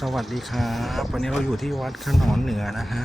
สวัสดีครับวันนี้เราอยู่ที่วัดขนอนเหนือนะฮะ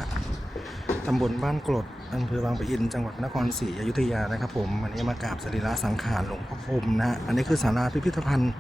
ตำบลบ้านกรดอำเภอบางปะอินจังหวัดนครศรีอยุธยานะครับผมวันนี้มากราบสรีระสังขารหลวงพ่อพรมนะฮะอันนี้คือศาลาพิพิธภัณฑ์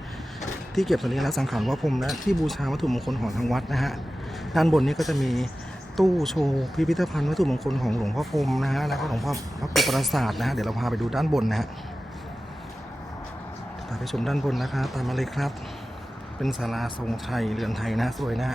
ที่เก็บสรีระสังขารหลวงพ่อพรมนะที่บูชาวัตถุมงคลของทางวัดนะฮะด้านบนนี้ก็จะมีตู้โชว์พิพิธภัณฑ์วัตถุมงคลของหลวงพ่อพรมนะฮะแล้วก็หลวงพ่อพระกุปราศาสตร์นะฮะเดี๋ยวเราพาไปดูด้านบนนะฮะพาไปชมด้านบนนะครับตามมาเลยครับ เป็นศาลาทรงไทยเรือนไทยนะสวยนะ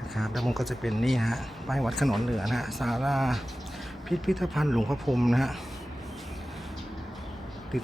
นะครับด้านบนก็จะเป็นนี่ฮะป้ายวัดขนนเหนือนะฮะศาลาพิพิธภัณฑ์หลวงพ่อพรมนะฮะติด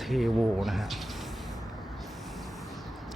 เทโวนะฮะ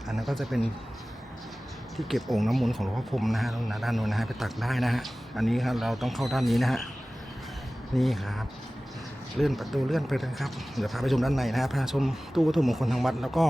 อันนั้นก็จะเป็นที่เก็บองค์น้ำมนต์ของหลวงพ่อพรมนะฮะตรงนั้นด้านโน้นนะฮะไปตักได้นะฮะอันนี้ครับเราต้องเข้าด้านนี้นะฮะนี่ครับ เลื่อนประตูเลื่อนไปเลยครับ เดี๋ยวพาไปชมด้านในนะฮะพาชมตู้วัตถุมงคลทางวัด แล้วก็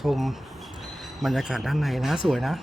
ชมบรรยากาศด้านในนะ สวยนะ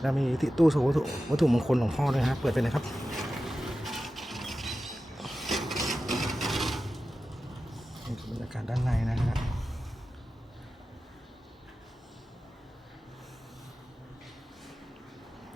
แล้วมีที่ตู้โชว์วัตถุวัตถุมงคลหลวงพ่อด้วยนะเปิดไปเลยครับบรรยากาศด้านในนะฮะ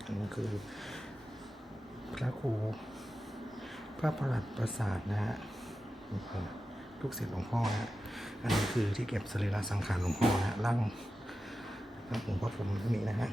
อันนี้คือพระครู พระประหลัดประสาทนะฮะลูกศิษย์หลวงพ่อฮะอันนี้คือที่เก็บสรีระสังขารหลวงพ่อนะฮะร่างร่างหลวงพ่อผมที่นี้นะฮะ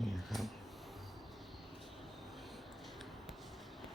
นี่นะครับ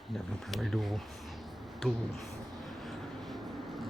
เดี๋ยวเราพาไปดูตู้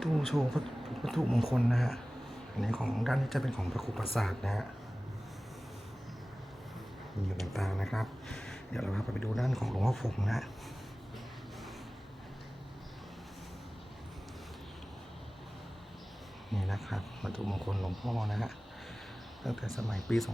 ตู้โชว์วัตถุมงคลนะฮะอันนี้ของด้านนี้จะเป็นของพระครูประสาทนะฮะ มีอยู่ต่างๆนะครับ เดี๋ยวเราพาไปดูด้านของหลวงพ่อผมนะนี่นะครับวัตถุมงคลหลวงพ่อนะฮะตั้งแต่สมัยปี2510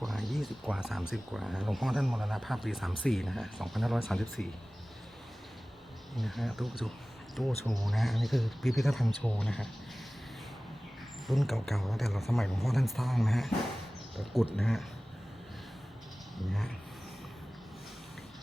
กว่า 20 กว่า 30 กว่าหลวงพ่อท่านมรณภาพปี 34 นะฮะ 2534 นี่นะฮะตู้โชว์ตู้โชว์นะฮะอันนี้คือพิพิธภัณฑ์โชว์นะฮะรุ่นเก่าๆตั้งแต่เราสมัยหลวงพ่อท่านสร้างนะฮะ ตะกรุดนะฮะนี่ฮะ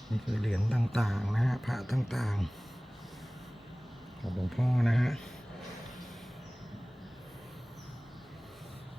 นี่คือเหรียญต่างๆนะฮะพระต่างๆ ของหลวงพ่อนะฮะ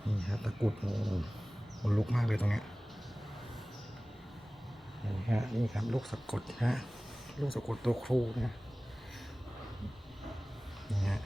นี่ฮะตะกรุดโอ้โหคนลุกมากเลยตรงเนี้ยนี่ฮะนี่ครับลูกสะกดนะฮะลูกสะกดตัวครูนะฮะนี่ฮะ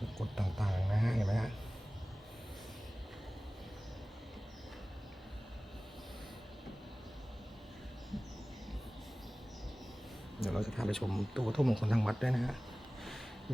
สะกดต่างๆนะฮะเห็นไหมฮะ เดี๋ยวเราจะพาไปชมตู้วัตถุมงคลทางวัดด้วยนะฮะ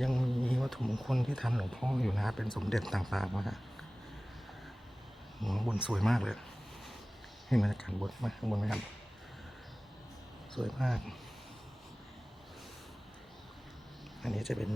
ยังมีวัตถุมงคลที่ทันหลวงพ่ออยู่นะฮะเป็นสมเด็จต่างๆนะฮะหัวบนสวยมากเลย ให้บรรยากาศบนมาข้างบนไหมครับ สวยมาก อันนี้จะเป็น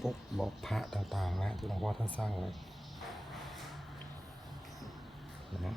พวกบอกพระต่างๆนะที่หลวงพ่อท่านสร้างไว้นะ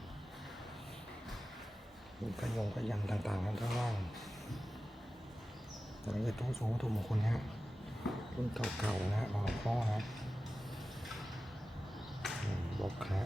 มีพยงพยันต่างๆข้างล่าง อันนี้คือตู้โชว์วัตถุมงคลนะฮะรุ่นเก่าๆนะฮะของหลวงพ่อนะอืมบอกฮะ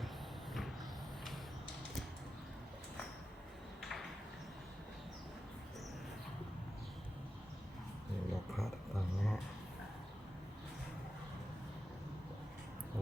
นี่บอกพระต่างๆนะฮะ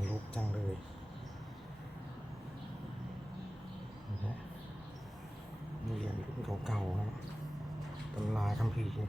ลุกจังเลยนะฮะเหรียญรุ่นเก่าๆนะตำราคัมภีร์คั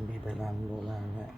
มภีร์โบราณโบราณเนี่ย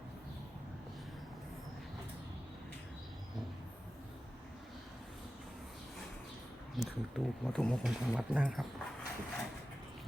นี่คือตู้วัตถุมงคลของวัดนะครับ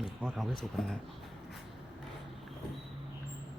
มีพ่อทาวเวสสุวรรณนะ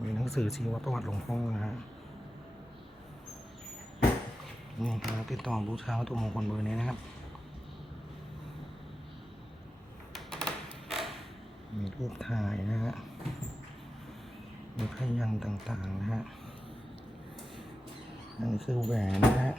มีหนังสือชีวประวัติหลวงพ่อนะฮะนี่ครับติดต่อบูชาวัตถุมงคลเบอร์นี้นะครับ มีรูปถ่ายนะฮะ มีพยัญชนต่างๆนะฮะ อันนี้คือแหวนนะฮะ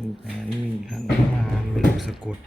มีแหวนมีหันมามีลูกสะกด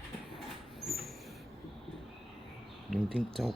มีจิ้งจก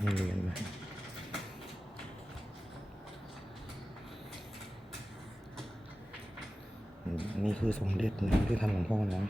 มีเหรียญนะ อืม นี่คือสมเด็จนะที่ทำหลวงพ่อนะ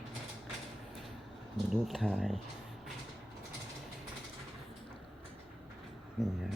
มีรูปถ่าย นี่ฮะ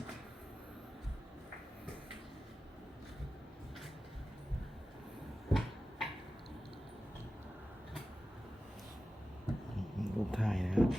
รูปถ่ายนะครับ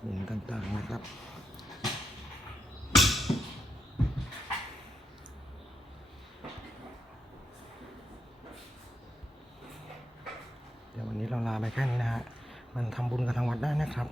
เหรียญต่างๆนะครับ เดี๋ยววันนี้เราลาไปแค่นี้นะฮะ มันทำบุญกับทางวัดได้นะครับ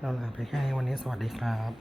เราลาไปแค่วันนี้สวัสดีครับ